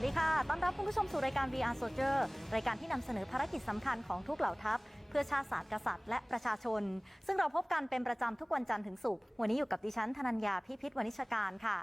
วัสดีค่ะ ต้อนรับคุณผู้ชมสู่รายการ VR Soldier รายการที่นำเสนอภารกิจสำคัญของทุกเหล่าทัพ เพื่อชาติศาสตร์กษัตริย์และประชาชน ซึ่งเราพบกันเป็นประจำทุกวันจันทร์ถึงศุกร์ วันนี้อยู่กับดิฉันธนัญญาพิพิธวณิชการค่ะ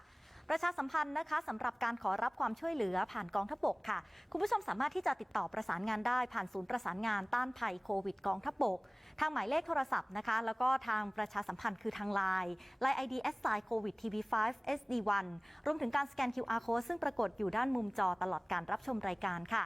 ประชาสัมพันธ์นะคะสำหรับการขอรับความช่วยเหลือผ่านกองทัพบกค่ะ คุณผู้ชมสามารถที่จะติดต่อประสานงานได้ผ่านศูนย์ประสานงานต้านภัยโควิดกองทัพบก ทางหมายเลขโทรศัพท์นะคะ แล้วก็ทางประชาสัมพันธ์คือทางไลน์ไลน์ ID s i COVID TV5 SD1 รวมถึงการสแกน QR code ซึ่งปรากฏอยู่ด้านมุมจอตลอดการรับชมรายการค่ะ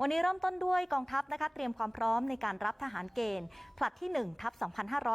วันนี้เริ่มต้นด้วยกองทัพนะคะเตรียมความพร้อมในการรับทหารเกณฑ์ผลัดที่1ทับ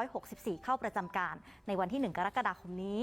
2564 เข้าประจำการ ในวันที่ 1 กรกฎาคมนี้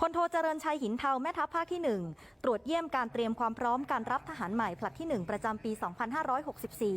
พลโทเจริญชัยหินเทาแม่ทัพภาคที่ 1 ตรวจเยี่ยมการเตรียมความพร้อมการรับทหารใหม่ผลัดที่ 1 ประจำปี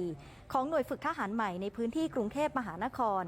2564 ของหน่วยฝึกทหารใหม่ในพื้นที่กรุงเทพมหานคร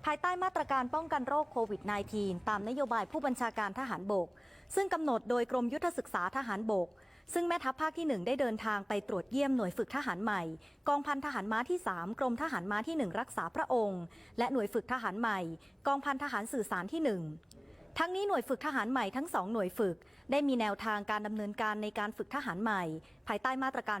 ภายใต้มาตรการป้องกันโรคโควิด -19 ตามนโยบายผู้บัญชาการทหารบก ซึ่งกำหนดโดยกรมยุทธศึกษาทหารบก ซึ่งแม่ทัพภาคที่ 1 ได้เดินทางไปตรวจเยี่ยมหน่วยฝึกทหารใหม่ กองพันทหารม้าที่ 3 กรมทหารม้าที่ 1 รักษาพระองค์ และหน่วยฝึกทหารใหม่ กองพันทหารสื่อสารที่ 1 ทั้งนี้หน่วยฝึกทหารใหม่ทั้งสองหน่วยฝึก ได้มีแนวทางการดำเนินการในการฝึกทหารใหม่ ภายใต้มาตรการ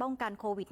ป้องกันโควิด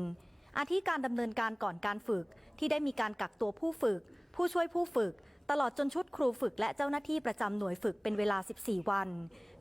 -19 อาทิการดำเนินการก่อนการฝึก ที่ได้มีการกักตัวผู้ฝึก ผู้ช่วยผู้ฝึก ตลอดจนชุดครูฝึกและเจ้าหน้าที่ประจำหน่วยฝึกเป็นเวลา 14 วัน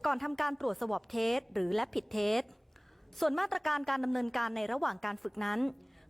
ก่อนทำการตรวจสวอปเทสหรือและผิดเทสส่วนมาตรการการดำเนินการในระหว่างการฝึกนั้น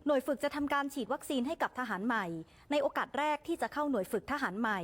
หน่วยฝึกจะทำการฉีดวัคซีนให้กับทหารใหม่ ในโอกาสแรกที่จะเข้าหน่วยฝึกทหารใหม่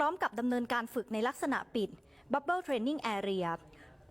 ร้อมกับดำเนินการฝึกในลักษณะปิด Bubble Training Area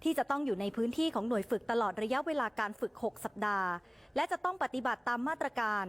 ที่จะต้องอยู่ในพื้นที่ของหน่วยฝึกตลอดระยะเวลาการฝึก 6 สัปดาห์ และจะต้องปฏิบัติตามมาตรการ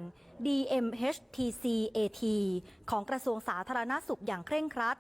DMHTCAT ของกระทรวงสาธารณาสุขอย่างเคร่งครัด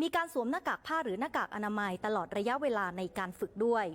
มีการสวมหน้ากากผ้าหรือหน้ากากอนามัยตลอดระยะเวลาในการฝึกด้วย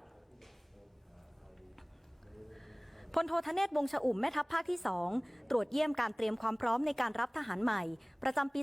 พลโทธเนศวงศ์ฉอุ่มแม่ทัพภาคที่ 2 ตรวจเยี่ยมการเตรียมความพร้อมในการรับทหารใหม่ ประจำปี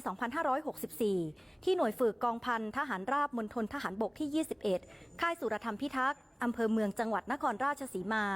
2564 ที่หน่วยฝึกกองพันทหารราบมณฑลทหารบกที่ 21 ค่ายสุรธรรมพิทักษ์อำเภอเมืองจังหวัดนครราชสีมา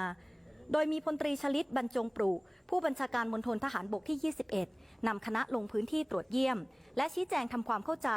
โดยมีพลตรีชลิตบรรจงปรุผู้บัญชาการมณฑลทหารบกที่ 21 นำคณะลงพื้นที่ตรวจเยี่ยม และชี้แจงทำความเข้าใจ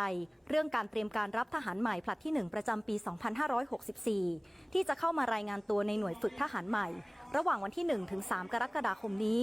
เรื่องการเตรียมการรับทหารใหม่ผลัดที่ 1 ประจำปี 2564 ที่จะเข้ามารายงานตัวในหน่วยฝึกทหารใหม่ ระหว่างวันที่ 1 ถึง 3 กรกฎาคมนี้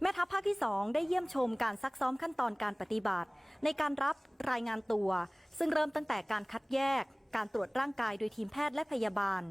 แม่ทัพภาคที่ 2 ได้เยี่ยมชมการซักซ้อมขั้นตอนการปฏิบัติ ในการรับรายงานตัว ซึ่งเริ่มตั้งแต่การคัดแยก การตรวจร่างกายโดยทีมแพทย์และพยาบาล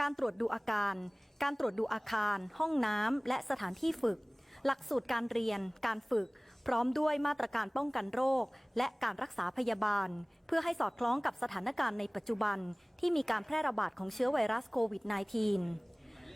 การตรวจดูอาการ การตรวจดูอาคาร ห้องน้ำและสถานที่ฝึก หลักสูตรการเรียน การฝึก พร้อมด้วยมาตรการป้องกันโรค และการรักษาพยาบาล เพื่อให้สอดคล้องกับสถานการณ์ในปัจจุบัน ที่มีการแพร่ระบาดของเชื้อไวรัสโควิด -19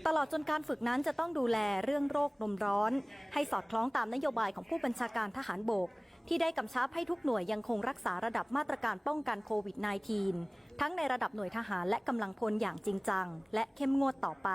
ตลอดจนการฝึกนั้นจะต้องดูแลเรื่องโรคลมร้อน ให้สอดคล้องตามนโยบายของผู้บัญชาการทหารบก ที่ได้กำชับให้ทุกหน่วยยังคงรักษาระดับมาตรการป้องกันโควิด -19 ทั้งในระดับหน่วยทหารและกำลังพลอย่างจริงจัง และเข้มงวดต่อไป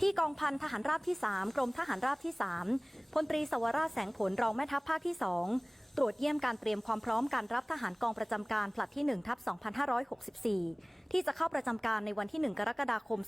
ที่กองพันทหารราบที่ 3 กรมทหารราบที่ 3 พลตรีสวราชแสงผลรองแม่ทัพภาคที่ 2 ตรวจเยี่ยมการเตรียมความพร้อมการรับทหารกองประจำการผลัดที่1ทับ2564 ที่จะเข้าประจำการในวันที่ 1 กรกฎาคม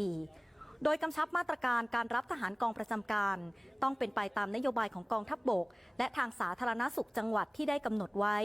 2564โดยกำชับมาตรการการรับทหารกองประจำการ ต้องเป็นไปตามนโยบายของกองทัพบบก และทางสาธารณสุขจังหวัดที่ได้กำหนดไว้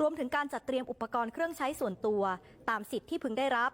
รวมถึงการจัดเตรียมอุปกรณ์เครื่องใช้ส่วนตัว ตามสิทธิ์ที่พึงได้รับ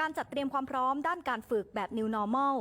การจัดเตรียมความพร้อมด้านการฝึกแบบ New Normal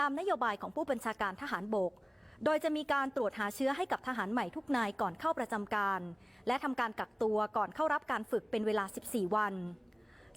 ตามนโยบายของผู้บัญชาการทหารบก โดยจะมีการตรวจหาเชื้อให้กับทหารใหม่ทุกนายก่อนเข้าประจำการ และทำการกักตัวก่อนเข้ารับการฝึกเป็นเวลา 14 วัน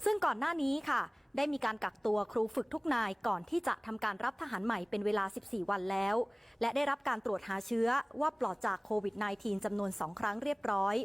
ซึ่งก่อนหน้านี้ค่ะ ได้มีการกักตัวครูฝึกทุกนายก่อนที่จะทำการรับทหารใหม่เป็นเวลา 14 วันแล้ว และได้รับการตรวจหาเชื้อว่าปลอดจากโควิด -19 จำนวน 2 ครั้งเรียบร้อย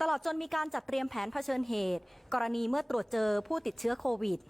ตลอดจนมีการจัดเตรียมแผนเผชิญเหตุ กรณีเมื่อตรวจเจอผู้ติดเชื้อโควิด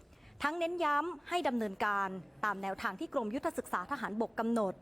ทั้งเน้นย้ำให้ดำเนินการตามแนวทางที่กรมยุทธศึกษาทหารบกกำหนด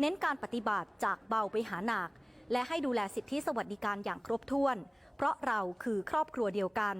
เน้นการปฏิบัติจากเบาไปหาหนัก และให้ดูแลสิทธิสวัสดิการอย่างครบถ้วน เพราะเราคือครอบครัวเดียวกัน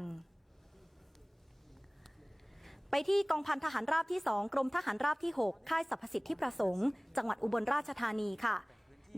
ไปที่กองพันทหารราบที่ 2 กรมทหารราบที่ 6 ค่ายสรรพสิทธิประสงค์ จังหวัดอุบลราชธานีค่ะ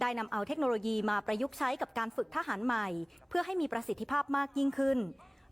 ได้นำเอาเทคโนโลยีมาประยุกต์ใช้กับการฝึกทหารใหม่ เพื่อให้มีประสิทธิภาพมากยิ่งขึ้น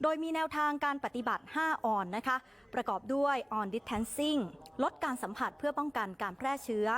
โดยมีแนวทางการปฏิบัติ 5 ออนนะคะ ประกอบด้วย on distancing ลดการสัมผัสเพื่อป้องกันการแพร่เชื้อ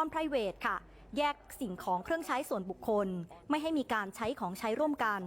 on private ค่ะ แยกสิ่งของเครื่องใช้ส่วนบุคคล ไม่ให้มีการใช้ของใช้ร่วมกัน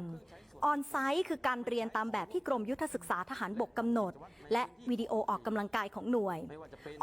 ออนไซต์คือการเรียนตามแบบที่กรมยุทธศึกษาทหารบกกำหนด และวิดีโอออกกำลังกายของหน่วย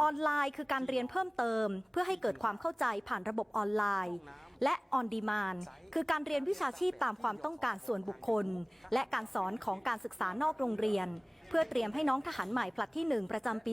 ออนไลน์คือการเรียนเพิ่มเติม เพื่อให้เกิดความเข้าใจผ่านระบบออนไลน์ และออนดีมานคือการเรียนวิชาชีพตามความต้องการส่วนบุคคล และการสอนของการศึกษานอกโรงเรียน เพื่อเตรียมให้น้องทหารใหม่ผลัดที่ 1 ประจำปี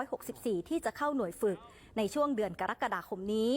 2564 ที่จะเข้าหน่วยฝึก ในช่วงเดือนกรกฎาคมนี้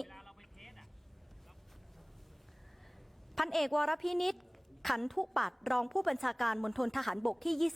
พันเอกวรพินิษขันธุปัตรรองผู้บัญชาการมณฑลทหารบกที่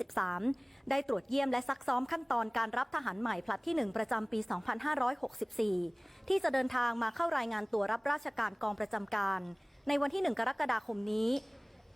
23 ได้ตรวจเยี่ยมและซักซ้อมขั้นตอนการรับทหารใหม่ผลัดที่ 1 ประจำปี 2564 ที่จะเดินทางมาเข้ารายงานตัวรับราชการกองประจำการ ในวันที่ 1 กรกฎาคมนี้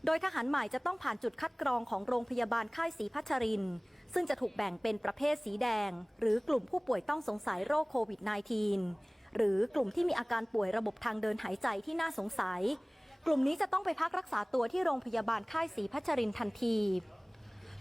โดยทหารใหม่จะต้องผ่านจุดคัดกรองของโรงพยาบาลค่ายศรีพัชรินทร์ ซึ่งจะถูกแบ่งเป็นประเภทสีแดง หรือกลุ่มผู้ป่วยต้องสงสัยโรคโควิด -19 หรือกลุ่มที่มีอาการป่วยระบบทางเดินหายใจที่น่าสงสัย กลุ่มนี้จะต้องไปพักรักษาตัวที่โรงพยาบาลค่ายศรีพัชรินทันที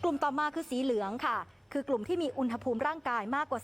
กลุ่มต่อมาคือสีเหลืองค่ะ คือกลุ่มที่มีอุณหภูมิร่างกายมากกว่า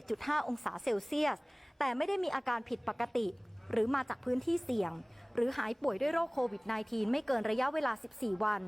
37.5 องศาเซลเซียส แต่ไม่ได้มีอาการผิดปกติ หรือมาจากพื้นที่เสี่ยง หรือหายป่วยด้วยโรคโควิด -19 ไม่เกินระยะเวลา 14 วัน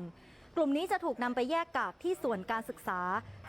กลุ่มนี้จะถูกนำไปแยกกากที่ส่วนการศึกษา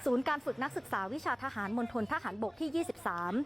ศูนย์การฝึกนักศึกษาวิชาทหารมณฑลทหารบกที่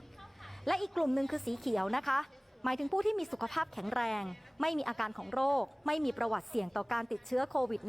23 และอีกกลุ่มหนึ่งคือสีเขียวนะคะ หมายถึงผู้ที่มีสุขภาพแข็งแรง ไม่มีอาการของโรค ไม่มีประวัติเสี่ยงต่อการติดเชื้อโควิด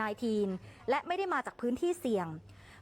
-19 และไม่ได้มาจากพื้นที่เสี่ยง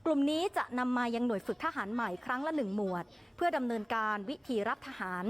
กลุ่มนี้จะนำมายังหน่วยฝึกทหารใหม่ครั้งละหนึ่งหมวด เพื่อดำเนินการวิธีรับทหาร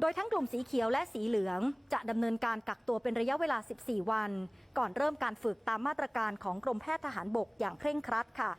โดยทั้งกลุ่มสีเขียวและสีเหลือง จะดำเนินการกักตัวเป็นระยะเวลา 14 วัน ก่อนเริ่มการฝึกตามมาตรการของกรมแพทย์ทหารบกอย่างเคร่งครัดค่ะ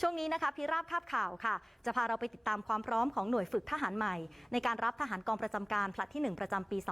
ช่วงนี้นะคะพิราบคาบข่าวค่ะ จะพาเราไปติดตามความพร้อมของหน่วยฝึกทหารใหม่ ในการรับทหารกองประจำการผลัดที่ 1 ประจำปี 2564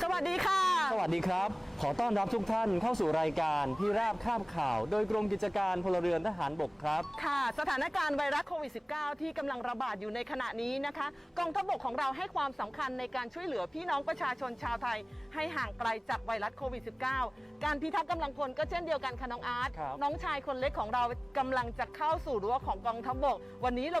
สวัสดีค่ะ สวัสดีครับ ขอต้อนรับทุกท่านเข้าสู่รายการพี่ราบข้ามข่าว โดยกรมกิจการพลเรือนทหารบกครับ ค่ะ สถานการณ์ไวรัสโควิด -19 ที่กำลังระบาดอยู่ในขณะนี้นะคะ กองทัพบกของเราให้ความสำคัญในการช่วยเหลือพี่น้องประชาชนชาวไทย ให้ห่างไกลจากไวรัสโควิด -19 การพิทักษ์กำลังพลก็เช่นเดียวกันค่ะน้องอาร์ตครับน้องชายคนเล็กของเรากำลังจะเข้าสู่รั้วของกองทัพบก วันนี้เรา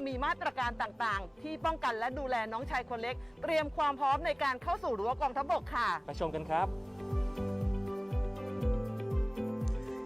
มีมาตรการต่างๆ ที่ป้องกันและดูแลน้องชายคนเล็ก เตรียมความพร้อมในการเข้าสู่รั้วกองทัพบกค่ะ ไปชมกันครับ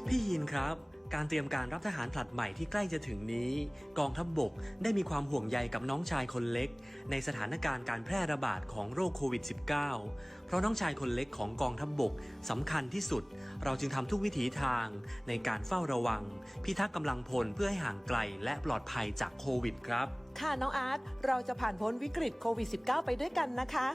พี่ยินครับ การเตรียมการรับทหารผลัดใหม่ที่ใกล้จะถึงนี้ กองทัพบบกได้มีความห่วงใยกับน้องชายคนเล็ก ในสถานการณ์การแพร่ระบาดของโรคโควิด -19 เพราะน้องชายคนเล็กของกองทัพบบกสำคัญที่สุด เราจึงทำทุกวิถีทางในการเฝ้าระวัง พิทักษ์กำลังพลเพื่อให้ห่างไกลและปลอดภัยจากโควิดครับ ค่ะน้องอาร์ตเราจะผ่านพ้นวิกฤตโควิด -19 ไปด้วยกันนะคะ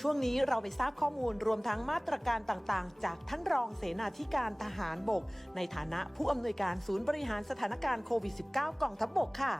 ช่วงนี้เราไปทราบข้อมูลรวมทั้งมาตรการต่างๆ จากท่านรองเสนาธิการทหารบก ในฐานะผู้อำนวยการศูนย์บริหารสถานการณ์โควิด -19 กองทัพบกค่ะ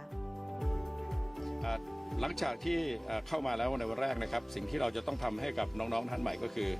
หลังจากที่เข้ามาแล้วในวันแรกนะครับ สิ่งที่เราจะต้องทำให้กับน้องๆท่านใหม่ก็คือ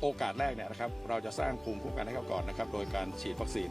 โอกาสแรกเนี่ยนะครับเราจะสร้างภูมิคุ้มกันให้เขาก่อนนะครับโดยการฉีดวัคซีน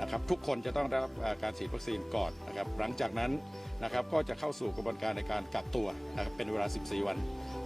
นะครับทุกคนจะต้องได้รับการฉีดวัคซีนก่อนนะครับหลังจากนั้น นะครับก็จะเข้าสู่กระบวนการในการกักตัวนะครับเป็นเวลา 14 วัน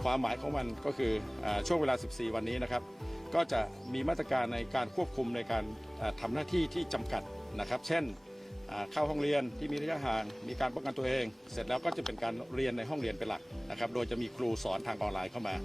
ความหมายของมันก็คืออช่วงเวลา 14 วันนี้นะครับ ก็จะมีมาตรการในการควบคุมในการอ่าทำหน้าที่ที่จำกัดนะครับ เช่นเข้าห้องเรียนที่มีระยะห่างมีการป้องกันตัวเอง เสร็จแล้วก็จะเป็นการเรียนในห้องเรียนเป็นหลักนะครับ โดยจะมีครูสอนทางออนไลน์เข้ามา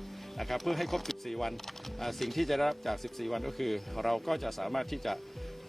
นะครับ เพื่อให้ครบ 14 วันสิ่งที่จะได้รับจาก 14 วันก็คือ เราก็จะสามารถที่จะ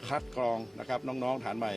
คัดกรองนะครับน้องๆฐานใหม่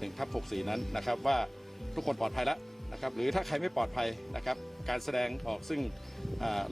ถึงทับ64 นั้นนะครับว่า ทุกคนปลอดภัยแล้วนะครับหรือถ้าใครไม่ปลอดภัยนะครับการแสดงออกซึ่ง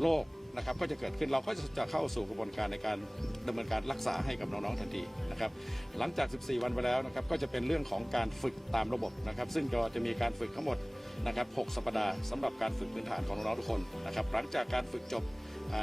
โรคนะครับก็จะเกิดขึ้นเราก็จะเข้าสู่กระบวนการในการดำเนินการรักษาให้กับน้องๆทันทีนะครับหลังจาก 14 วันไปแล้วนะครับก็จะเป็นเรื่องของการฝึกตามระบบนะครับ ซึ่งก็จะมีการฝึกทั้งหมดนะครับ 6 สัปดาห์สำหรับการฝึกพื้นฐานของน้องๆทุกคนนะครับหลังจากการฝึกจบ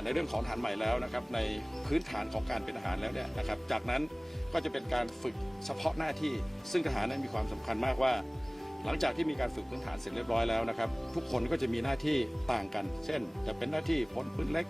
ในเรื่องของฐานใหม่แล้วนะครับในพื้นฐานของการเป็นทหารแล้วเนี่ยนะครับจากนั้นก็จะเป็นการฝึกเฉพาะหน้าที่ซึ่งทหารนั้นมีความสำคัญมากว่า หลังจากที่มีการฝึกพื้นฐานเสร็จเรียบร้อยแล้วนะครับทุกคนก็จะมีหน้าที่ต่างกัน เช่น จะเป็นหน้าที่พลปืนเล็ก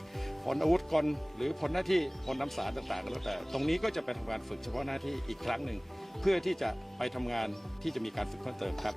พลอาวุธกลหรือพลหน้าที่พลน้ำสารต่างๆก็แล้วแต่ ตรงนี้ก็จะไปทำการฝึกเฉพาะหน้าที่อีกครั้งหนึ่งเพื่อที่จะไปทำงานที่จะมีการฝึกเพิ่มเติมครับ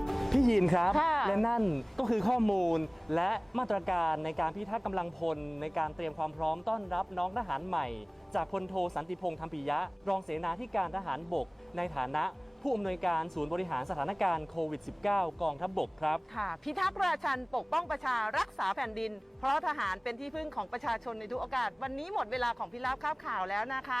พี่ยินครับค่ะและนั่นก็คือข้อมูลและมาตรการในการพิทักษ์กำลังพล ในการเตรียมความพร้อมต้อนรับน้องทหารใหม่ จากพลโทสันติพงษ์ธรรมปิยะ รองเสนาธิการทหารบกในฐานะ ผู้ผู้อำนวยการศูนย์บริหารสถานการณ์โควิด -19 กองทัพบบกครับ ค่ะพิทักษ์ราชันปกป้องประชารักษาแผ่นดิน เพราะทหารเป็นที่พึ่งของประชาชนในทุกโอกาส วันนี้หมดเวลาของพิราบข้าวข่าวแล้วนะคะ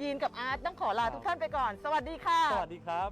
ยีนกับอาร์ตต้องขอลาทุกท่านไปก่อน สวัสดีค่ะ สวัสดีครับ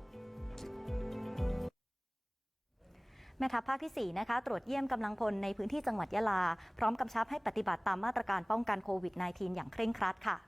แม่ทัพภาคที่ 4 นะคะ ตรวจเยี่ยมกำลังพลในพื้นที่จังหวัดยะลา พร้อมกำชับให้ปฏิบัติตามมาตรการป้องกันโควิด -19 อย่างเคร่งครัดค่ะ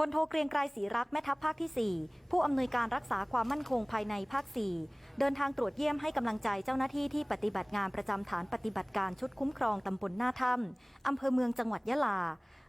พลโทเกรียงไกรศรีรักแม่ทัพภาคที่ 4 ผู้อำนวยการรักษาความมั่นคงภายในภาค 4 เดินทางตรวจเยี่ยมให้กำลังใจเจ้าหน้าที่ที่ปฏิบัติงานประจำฐานปฏิบัติการชุดคุ้มครองตำบลหน้าถ้ำอำเภอเมืองจังหวัดยะลา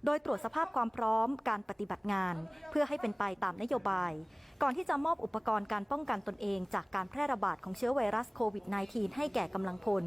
โดยตรวจสภาพความพร้อมการปฏิบัติงาน เพื่อให้เป็นไปตามนโยบาย ก่อนที่จะมอบอุปกรณ์การป้องกันตนเอง จากการแพร่ระบาดของเชื้อไวรัสโควิด -19 ให้แก่กำลังพล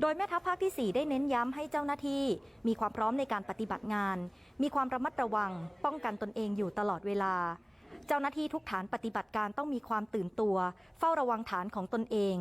โดยแม่ทัพภาคที่ 4 ได้เน้นย้ำให้เจ้าหน้าที่ มีความพร้อมในการปฏิบัติงาน มีความระมัดระวัง ป้องกันตนเองอยู่ตลอดเวลา เจ้าหน้าที่ทุกฐานปฏิบัติการต้องมีความตื่นตัว เฝ้าระวังฐานของตนเอง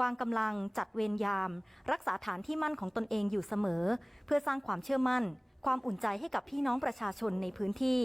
วางกำลัง จัดเวรยาม รักษาฐานที่มั่นของตนเองอยู่เสมอ เพื่อสร้างความเชื่อมั่น ความอุ่นใจให้กับพี่น้องประชาชนในพื้นที่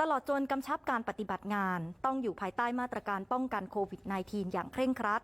ตลอดจนกำชับการปฏิบัติงาน ต้องอยู่ภายใต้มาตรการป้องกันโควิด -19 อย่างเคร่งครัด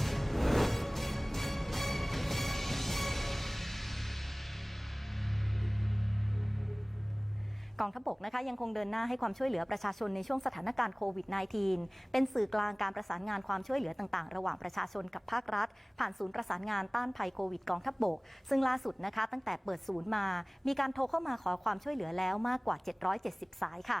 องทัพบกนะคะยังคงเดินหน้าให้ความช่วยเหลือประชาชนในช่วงสถานการณ์โควิด -19 เป็นสื่อกลางการประสานงานความช่วยเหลือต่างๆ ระหว่างประชาชนกับภาครัฐ ผ่านศูนย์ประสานงานต้านภัยโควิดกองทัพบก ซึ่งล่าสุดนะคะตั้งแต่เปิดศูนย์มา มีการโทรเข้ามาขอความช่วยเหลือแล้วมากกว่า 770 สายค่ะ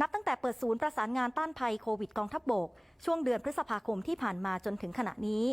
นับตั้งแต่เปิดศูนย์ประสานงานต้านภัยโควิดกองทัพบกช่วงเดือนพฤษภาคมที่ผ่านมาจนถึงขณะนี้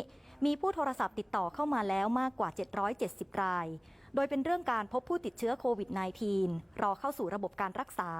มีผู้โทรศัพท์ติดต่อเข้ามาแล้วมากกว่า 770 ราย โดยเป็นเรื่องการพบผู้ติดเชื้อโควิด -19 รอเข้าสู่ระบบการรักษา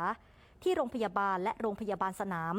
ที่โรงพยาบาลและโรงพยาบาลสนาม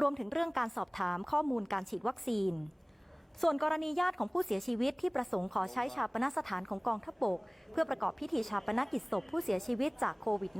รวมถึงเรื่องการสอบถามข้อมูลการฉีดวัคซีน ส่วนกรณีญาติของผู้เสียชีวิตที่ประสงค์ขอใช้ชาปนสถานของกองทัพบก เพื่อประกอบพิธีชาปนกิจศพผู้เสียชีวิตจากโควิด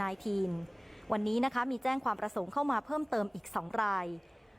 -19 วันนี้นะคะมีแจ้งความประสงค์เข้ามาเพิ่มเติมอีก 2 ราย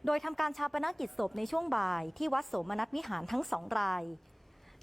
โดยทำการชาปนกิจศพในช่วงบ่ายที่วัดโสมนัสวิหารทั้ง2ราย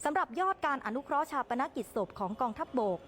สำหรับยอดการอนุเคราะห์ชาปนกิจศพของกองทัพบบก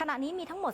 ขณะนี้มีทั้งหมด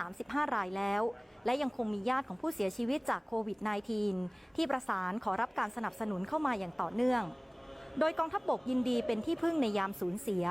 235 รายแล้ว และยังคงมีญาติของผู้เสียชีวิตจากโควิด -19 ที่ประสานขอรับการสนับสนุนเข้ามาอย่างต่อเนื่อง โดยกองทัพบบกยินดีเป็นที่พึ่งในยามสูญเสีย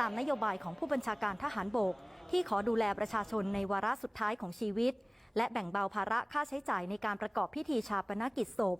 ตามนโยบายของผู้บัญชาการทหารบก ที่ขอดูแลประชาชนในวาระสุดท้ายของชีวิต และแบ่งเบาภาระค่าใช้จ่ายในการประกอบพิธีชาปนกิจศพ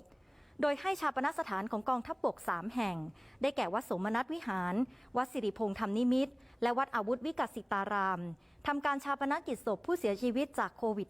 โดยให้ชาปนสถานของกองทัพบบก 3 แห่ง ได้แก่วัดสมนัตวิหาร วัดสิริพงษ์ธรรมนิมิต และวัดอาวุธวิกสิตารามทำการชาปนกิจศพผู้เสียชีวิตจากโควิด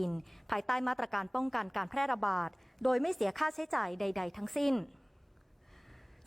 -19 ภายใต้มาตรการป้องกันการแพร่ระบาด โดยไม่เสียค่าใช้จ่ายใด ๆ ทั้งสิ้น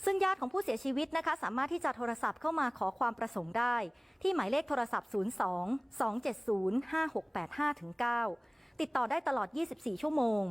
ซึ่งญาติของผู้เสียชีวิตนะคะ สามารถที่จะโทรศัพท์เข้ามาขอความประสงค์ได้ ที่หมายเลขโทรศัพท์ 02 270 5685ถึง9ติดต่อได้ตลอด 24 ชั่วโมง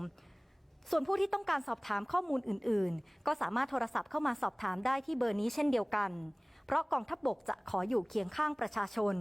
ส่วนผู้ที่ต้องการสอบถามข้อมูลอื่น ๆ ก็สามารถโทรศัพท์เข้ามาสอบถามได้ที่เบอร์นี้เช่นเดียวกัน เพราะกองทัพบบกจะขออยู่เคียงข้างประชาชน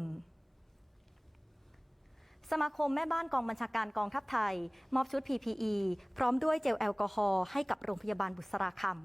สมาคมแม่บ้านกองบัญชาการกองทัพไทย มอบชุด PPE พร้อมด้วยเจลแอลกอฮอล์ให้กับโรงพยาบาลบุษราคำ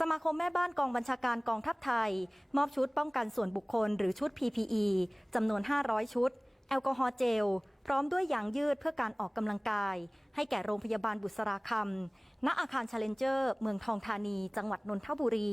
สมาคมแม่บ้านกองบัญชาการกองทัพไทย มอบชุดป้องกันส่วนบุคคลหรือชุด PPE จำนวน 500 ชุด แอลกอฮอล์เจล พร้อมด้วยยางยืดเพื่อการออกกำลังกาย ให้แก่โรงพยาบาลบุษราคำณอาคารชาเลนเจอร์ เมืองทองธานี จังหวัดนนทบุรี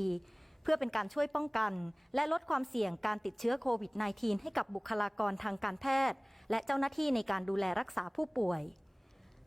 เพื่อเป็นการช่วยป้องกัน และลดความเสี่ยงการติดเชื้อโควิด -19 ให้กับบุคลากรทางการแพทย์ และเจ้าหน้าที่ในการดูแลรักษาผู้ป่วย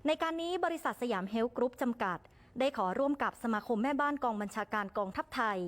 ในการนี้บริษัทสยามเฮลท์กรุ๊ปจำกัด ได้ขอร่วมกับสมาคมแม่บ้านกองบัญชาการกองทัพไทย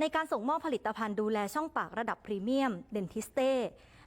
ในการส่งมอบผลิตภัณฑ์ดูแลช่องปากระดับพรีเมียมเดนทิสเต้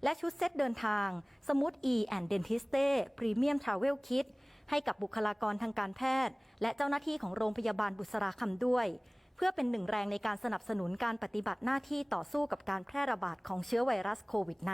และชุดเซตเดินทาง สมูท E and Dentiste Premium Travel Kit ให้กับบุคลากรทางการแพทย์ และเจ้าหน้าที่ของโรงพยาบาลบุษราคำด้วย เพื่อเป็นหนึ่งแรงในการสนับสนุนการปฏิบัติหน้าที่ต่อสู้กับการแพร่ระบาดของเชื้อไวรัสโควิด -19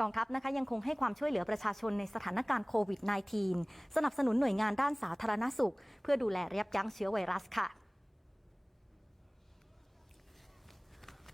กองทัพนะคะยังคงให้ความช่วยเหลือประชาชนในสถานการณ์โควิด -19 สนับสนุนหน่วยงานด้านสาธารณสุข เพื่อดูแลเรียบยั้งเชื้อไวรัสค่ะ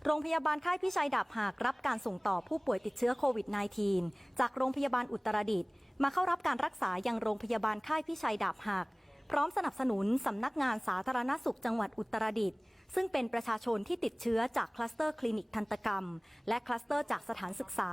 โรงพยาบาลค่ายพิชัยดาบหากรับการส่งต่อผู้ป่วยติดเชื้อโควิด -19 จากโรงพยาบาลอุตรดิตถ์มาเข้ารับการรักษายังโรงพยาบาลค่ายพิชัยดาบหากพร้อมสนับสนุนสำนักงานสาธารณสุขจังหวัดอุตรดิตถ์ซึ่งเป็นประชาชนที่ติดเชื้อจากคลัสเตอร์คลินิกทันตกรรม และคลัสเตอร์จากสถานศึกษา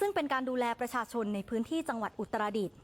ซึ่งเป็นการดูแลประชาชนในพื้นที่จังหวัดอุตรดิตถ์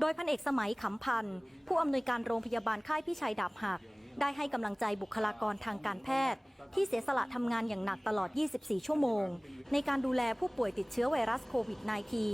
โดยพันเอกสมัยขำพันธ์ผู้อำนวยการโรงพยาบาลค่ายพิชัยดาบหัก ได้ให้กำลังใจบุคลากรทางการแพทย์ ที่เสียสละทำงานอย่างหนักตลอด 24 ชั่วโมง ในการดูแลผู้ป่วยติดเชื้อไวรัสโควิด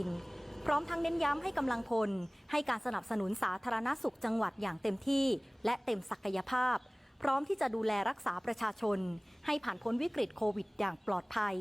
-19 พร้อมทั้งเน้นย้ำให้กำลังพล ให้การสนับสนุนสาธารณสุขจังหวัดอย่างเต็มที่ และเต็มศักยภาพ พร้อมที่จะดูแลรักษาประชาชน ให้ผ่านพ้นวิกฤตโควิด อย่างปลอดภัย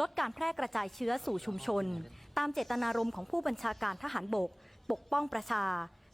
ลดการแพร่กระจายเชื้อสู่ชุมชน ตามเจตนารมณ์ของผู้บัญชาการทหารบก ปกป้องประชา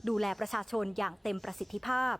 ดูแลประชาชนอย่างเต็มประสิทธิภาพ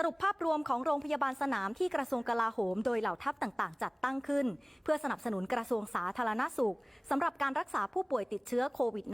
สรุปภาพรวมของโรงพยาบาลสนามที่กระทรวงกลาโหม โดยเหล่าทัพต่างๆ จัดตั้งขึ้น เพื่อสนับสนุนกระทรวงสาธารณสุขสำหรับการรักษาผู้ป่วยติดเชื้อโควิด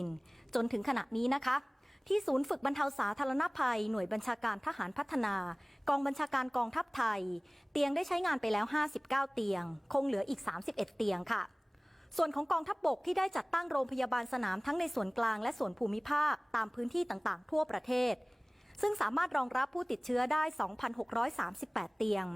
-19 จนถึงขณะนี้นะคะ ที่ศูนย์ฝึกบรรเทาสาธารณภัย หน่วยบัญชาการทหารพัฒนา กองบัญชาการกองทัพไทย เตียงได้ใช้งานไปแล้ว 59 เตียง คงเหลืออีก 31 เตียงค่ะส่วนของกองทัพบบกที่ได้จัดตั้งโรงพยาบาลสนามทั้งในส่วนกลางและส่วนภูมิภาคตามพื้นที่ต่างๆ ทั่วประเทศ ซึ่งสามารถรองรับผู้ติดเชื้อได้ 2,638 เตียง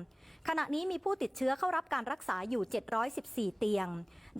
ขณะนี้มีผู้ติดเชื้อเข้ารับการรักษาอยู่ 714 เตียง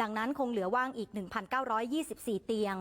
ดังนั้นคงเหลือว่างอีก 1,924 เตียง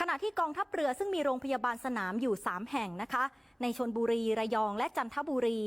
ขณะที่กองทัพเรือซึ่งมีโรงพยาบาลสนามอยู่ 3 แห่งนะคะ ในชนบุรีระยองและจันทบุรี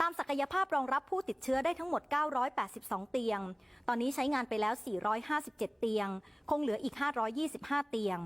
ตามศักยภาพรองรับผู้ติดเชื้อได้ทั้งหมด 982 เตียง ตอนนี้ใช้งานไปแล้ว 457 เตียง คงเหลืออีก 525 เตียง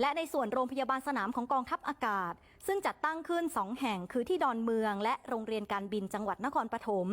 และในส่วนโรงพยาบาลสนามของกองทัพอากาศ ซึ่งจัดตั้งขึ้น 2 แห่งคือที่ดอนเมืองและโรงเรียนการบินจังหวัดนครปฐม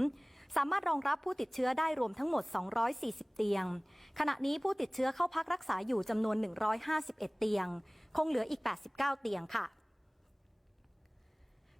สามารถรองรับผู้ติดเชื้อได้รวมทั้งหมด 240 เตียง ขณะนี้ผู้ติดเชื้อเข้าพักรักษาอยู่จำนวน 151 เตียง คงเหลืออีก 89 เตียงค่ะ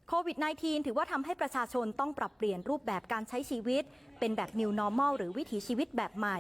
โควิด -19 ถือว่าทำให้ประชาชนต้องปรับเปลี่ยนรูปแบบการใช้ชีวิต เป็นแบบ New Normal หรือวิถีชีวิตแบบใหม่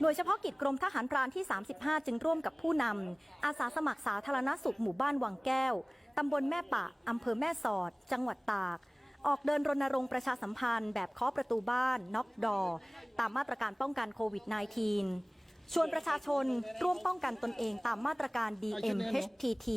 หน่วยเฉพาะกิจกรมทหารพรานที่ 35 จึงร่วมกับผู้นำอาสาสมัครสาธารณสุขหมู่บ้านวังแก้วตำบลแม่ปะอำเภอแม่สอด จังหวัดตาก ออกเดินรณรงค์ประชาสัมพันธ์ แบบเคาะประตูบ้าน น็อกดอ ตามมาตรการป้องกันโควิด -19 ชวนประชาชนร่วมป้องกันตนเองตามมาตรการ DMHTT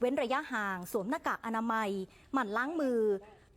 เว้นระยะห่าง สวมหน้ากากอนามัย หมั่นล้างมือ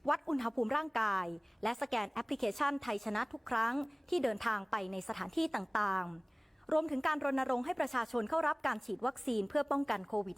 วัดอุณหภูมิร่างกาย และสแกนแอปพลิเคชันไทยชนะทุกครั้งที่เดินทางไปในสถานที่ต่างๆรวมถึงการรณรงค์ให้ประชาชนเข้ารับการฉีดวัคซีนเพื่อป้องกันโควิด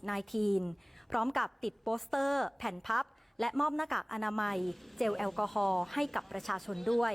-19 พร้อมกับติดโปสเตอร์ แผ่นพับ และมอบหน้ากากอนามัย เจลแอลกอฮอล์ให้กับประชาชนด้วย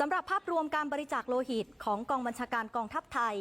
สำหรับภาพรวมการบริจาคโลหิตของกองบัญชาการกองทัพไทย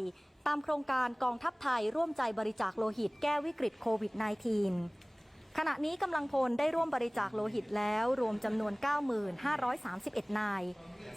ตามโครงการกองทัพไทยร่วมใจบริจาคโลหิตแก้วิกฤตโควิด -19 ขณะนี้กำลังพลได้ร่วมบริจาคโลหิตแล้วรวมจำนวน 9,531 นาย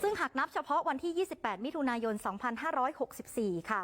ซึ่งหากนับเฉพาะวันที่ 28 มิถุนายน 2564 ค่ะ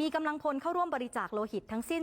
มีกำลังพลเข้าร่วมบริจาคโลหิตทั้งสิ้น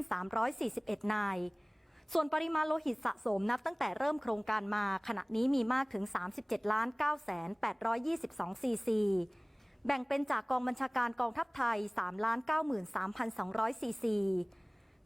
341 นาย ส่วนปริมาณโลหิตสะสมนับตั้งแต่เริ่มโครงการมา ขณะนี้มีมากถึง 37ล้าน9 822ซีซีแบ่งเป็นจากกองบัญชาการกองทัพไทย3ล้าน93,200ซีซี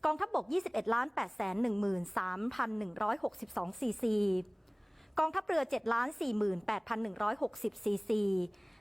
กองทัพบก 21ล้าน8 13,162ซีซีกองทัพเรือ 7 ล้าน 48,160 ซีซี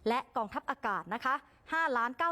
และกองทัพอากาศนะคะ5ล้าน9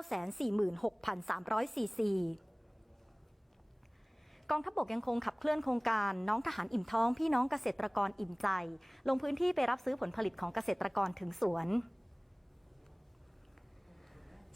46,300 ซีซี กองทัพบกยังคงขับเคลื่อนโครงการน้องทหารอิ่มท้องพี่น้องเกษตรกรอิ่มใจ ลงพื้นที่ไปรับซื้อผลผลิตของเกษตรกรถึงสวน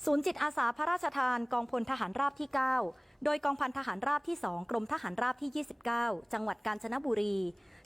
ศูนย์จิตอาสาพระราชทานกองพลทหารราบที่ 9 โดยกองพันทหารราบที่ 2 กรมทหารราบที่ 29 จังหวัดกาญจนบุรี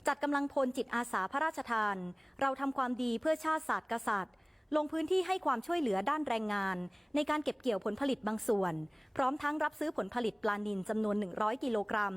จัดกำลังพลจิตอาสาพระราชทาน เราทำความดีเพื่อชาติศาสตร์กษัตริย์ ลงพื้นที่ให้ความช่วยเหลือด้านแรงงาน ในการเก็บเกี่ยวผลผลิตบางส่วน พร้อมทั้งรับซื้อผลผลิตปลานิลจำนวน 100 กิโลกรัม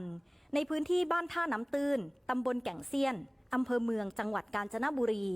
ในพื้นที่บ้านท่าน้ำตื้นตำบลแก่งเซียนอำเภอเมืองจังหวัดกาญจนบุรี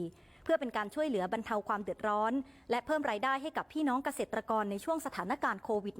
เพื่อเป็นการช่วยเหลือบรรเทาความเดือดร้อน และเพิ่มรายได้ให้กับพี่น้องเกษตรกรในช่วงสถานการณ์โควิด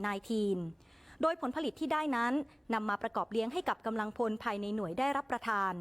-19 โดยผลผลิตที่ได้นั้นนำมาประกอบเลี้ยงให้กับกำลังพลภายในหน่วยได้รับประทาน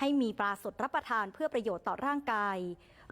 ให้มีปลาสดรับประทานเพื่อประโยชน์ต่อร่างกาย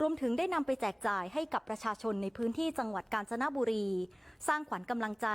รวมถึงได้นำไปแจกจ่ายให้กับประชาชนในพื้นที่จังหวัดกาญจนบุรี สร้างขวัญกำลังใจ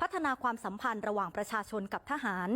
พัฒนาความสัมพันธ์ระหว่างประชาชนกับทหาร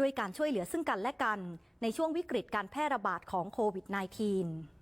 ด้วยการช่วยเหลือซึ่งกันและกัน ในช่วงวิกฤตการแพร่ระบาดของโควิด -19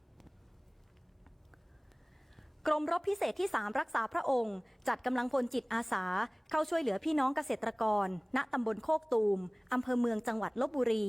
กรมรบพิเศษที่ 3 รักษาพระองค์ จัดกำลังพลจิตอาสา เข้าช่วยเหลือพี่น้องเกษตรกร ณตำบลโคกตูมอำเภอเมืองจังหวัดลบบุรี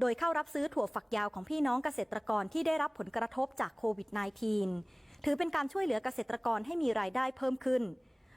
โดยเข้ารับซื้อถั่วฝักยาวของพี่น้องเกษตรกรที่ได้รับผลกระทบจากโควิด -19 ถือเป็นการช่วยเหลือเกษตรกรให้มีรายได้เพิ่มขึ้น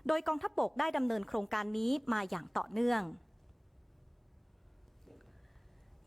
โดยกองทัพบกได้ดำเนินโครงการนี้มาอย่างต่อเนื่อง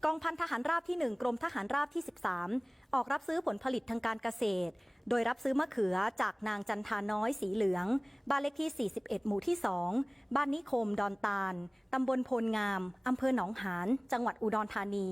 กองพันทหารราบที่ 1 กรมทหารราบที่ 13 ออกรับซื้อผลผลิตทางการเกษตร โดยรับซื้อมะเขือจากนางจันทาน้อยสีเหลือง บ้านเลขที่ 41 หมู่ที่ 2 บ้านนิคมดอนตาล ตำบลโพลงาม อำเภอหนองหาน จังหวัดอุดรธานี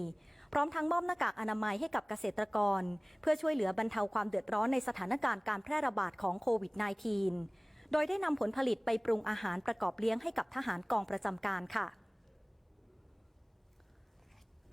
พร้อมทั้งมอบหน้ากากอนามัยให้กับเกษตรกร เพื่อช่วยเหลือบรรเทาความเดือดร้อนในสถานการณ์การแพร่ระบาดของโควิด -19 โดยได้นำผลผลิตไปปรุงอาหารประกอบเลี้ยงให้กับทหารกองประจำการค่ะ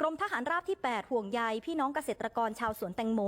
กรมทหารราบที่ 8 ห่วงใยพี่น้องเกษตรกรชาวสวนแตงโม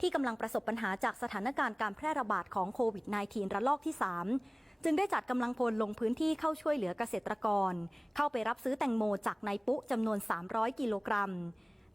ที่กำลังประสบปัญหาจากสถานการณ์การแพร่ระบาดของโควิด -19 ระลอกที่ 3 จึงได้จัดกำลังพลลงพื้นที่เข้าช่วยเหลือเกษตรกร เข้าไปรับซื้อแตงโมจากนายปุ๊จำนวน 300 กิโลกรัม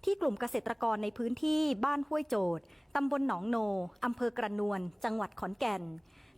ที่กลุ่มเกษตรกรในพื้นที่บ้านห้วยโจดตำบลหนองโนอำเภอกระนวน จังหวัดขอนแก่น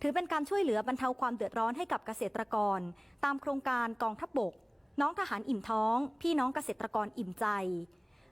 ถือเป็นการช่วยเหลือบรรเทาความเดือดร้อนให้กับเกษตรกร ตามโครงการกองทัพบก น้องทหารอิ่มท้อง พี่น้องเกษตรกรอิ่มใจ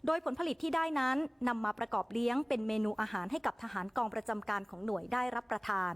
โดยผลผลิตที่ได้นั้นนำมาประกอบเลี้ยงเป็นเมนูอาหารให้กับทหารกองประจำการของหน่วยได้รับประทาน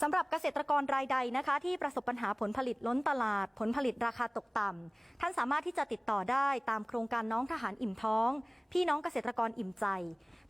สำหรับเกษตรกรรายใดนะคะ ที่ประสบปัญหาผลผลิตล้นตลาด ผลผลิตราคาตกต่ำท่านสามารถที่จะติดต่อได้ตามโครงการน้องทหารอิ่มท้อง พี่น้องเกษตรกรอิ่มใจ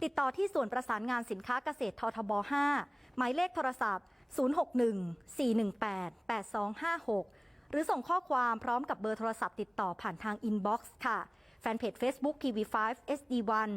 ติดต่อที่ส่วนประสานงานสินค้าเกษตรททบ 5 หมายเลขโทรศัพท์ 061 418 8256 หรือส่งข้อความพร้อมกับเบอร์โทรศัพท์ติดต่อผ่านทางอินบ็อกซ์ค่ะ แฟนเพจ Facebook TV5 SD1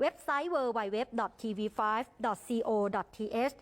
เว็บไซต์ www.tv5.co.th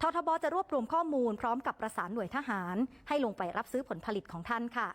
ททบจะรวบรวมข้อมูลพร้อมกับประสานหน่วยทหาร ให้ลงไปรับซื้อผลผลิตของท่านค่ะ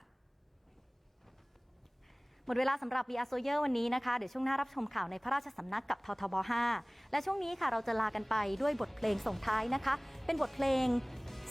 หมดเวลาสำหรับ VR s o y e r วันนี้นะคะ เดี๋ยวช่วงหน้ารับชมข่าวในพระราชสำนักกับททบ 5 และช่วงนี้ค่ะเราจะลากันไปด้วยบทเพลงส่งท้ายนะคะ เป็นบทเพลง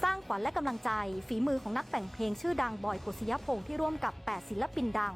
สร้างขวัญและกำลังใจ ฝีมือของนักแต่งเพลงชื่อดังบอยกุศยพงศ์ที่ร่วมกับ 8 ศิลปินดัง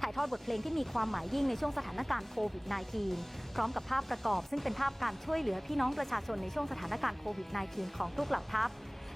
ถ่ายทอดบทเพลงที่มีความหมายยิ่งในช่วงสถานการณ์โควิด -19 พร้อมกับภาพประกอบ ซึ่งเป็นภาพการช่วยเหลือพี่น้องประชาชนในช่วงสถานการณ์โควิด -19 ของทุกเหล่าทัพ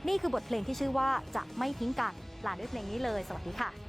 นี่คือบทเพลงที่ชื่อว่าจะไม่ทิ้งกันลาด้วยเพลงนี้เลย สวัสดีค่ะ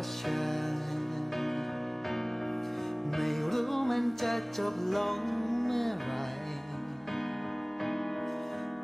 ที่เผชิญไม่รู้มันจะจบลงเมื่อไหร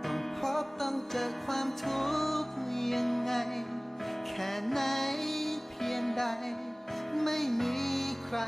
ต้องพบต้องเจอความทุกข์ยังไง แค่ไหนเพียงใด ไม่มีใคร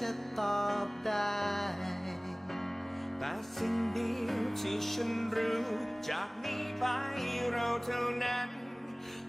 จะตอบได้ แต่สิ่งเดียวที่ฉันรู้จากนี้ไปเราเท่านั้น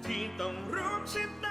ที่ต้องรู้ชะตา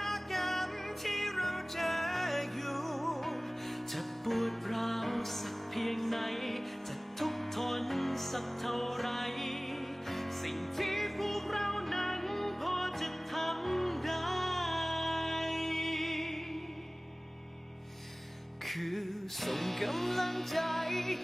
คือส่งกำลังใจ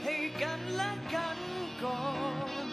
ให้กันและกันก่อน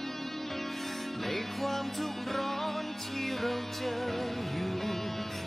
ในความทุกข์ร้อนที่เราเจออยู่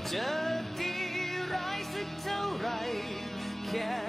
เจอดีร้ายสักเท่าไหรแค่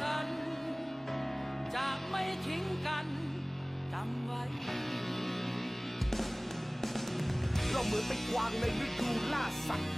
ฉัน จะไม่ทิ้งกันจำไว้ เราเหมือนเป็นกวางในฤดูล่าสัตว์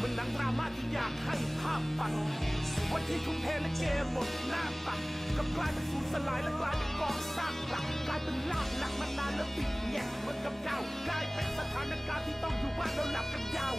มันหนังดราม่าที่อยากให้ภาพปัดวันที่ทุ่มเทและเกมหมดหน้าตัดกลับกลายเป็นสูญสลายและกลายเป็นกองซากหลักกลายเป็นลากหลักมานานแล้วปิดแงกเหมือนกับดาวกลายเป็นสถานการณ์ที่ต้องอยู่บ้านแล้วหลับกันยาว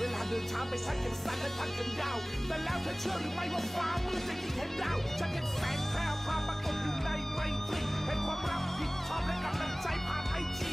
เวลาเดินช้าไปชัดกันสั้นและทันกันยาว แต่แล้วเธอเชื่อหรือไม่ว่าฟ้ามืดจะยิ่งเห็นดาวฉันเห็นแสงแพร่พาปรากฏอยู่ในไมตรีเห็นความรักผิดชอบและกำลังใจผ่านไอจี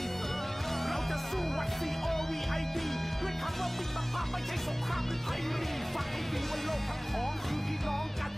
เราจะสู้วัด C O V I D ด้วยคำว่ามิตรภาพไม่ใช่สงครามหรือไพรีฟังให้ดีว่าโลกทั้งของคือพี่น้องกัน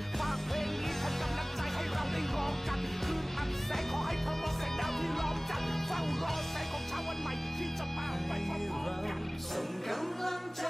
ใจ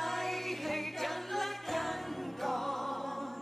ให้กันและกันก่อน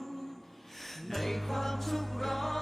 ในความทุกข์ร้อน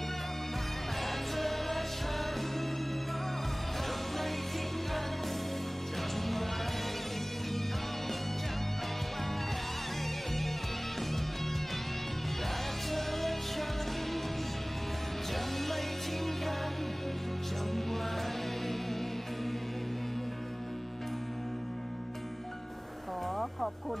ขอขอบคุณ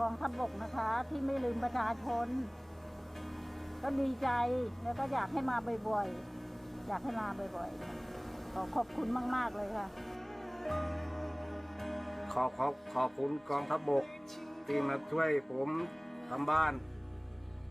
กองทัพบกนะคะ ที่ไม่ลืมประชาชน ก็ดีใจแล้วก็อยากให้มาบ่อยๆ อยากให้มาบ่อยๆ ขอขอบคุณมากๆเลยค่ะ ขอขอบขอบคุณกองทัพบกที่มาช่วยผมทำบ้าน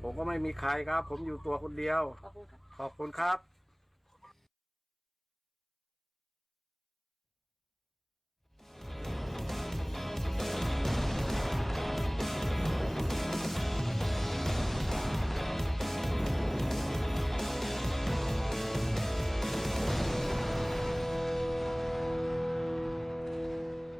ผมก็ไม่มีใครครับ ผมอยู่ตัวคนเดียว ขอบคุณครับ